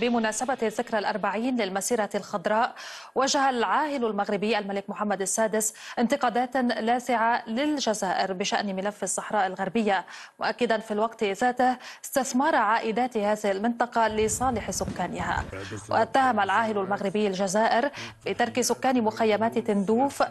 بمناسبة الذكرى الأربعين للمسيرة الخضراء وجه العاهل المغربي الملك محمد السادس انتقادات لاذعة للجزائر بشأن ملف الصحراء الغربية. مؤكدا في الوقت ذاته استثمار عائدات هذه المنطقة لصالح سكانها. واتهم العاهل المغربي الجزائر في ترك سكان مخيمات تندوف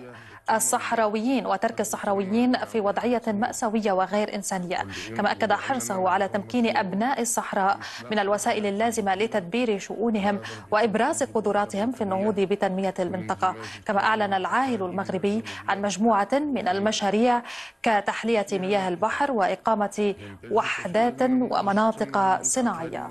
الصحراويين وترك الصحراويين في وضعية مأساوية وغير إنسانية. كما أكد حرصه على تمكين أبناء الصحراء من الوسائل اللازمة لتدبير شؤونهم وإبراز قدراتهم في النهوض بتنمية المنطقة. كما أعلن العاهل المغربي عن مجموعة من المشاريع كتحلية مياه البحر وإقامة وحدات ومناطق صناعية.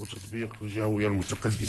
وتطبيق الجهوية المتقدمة.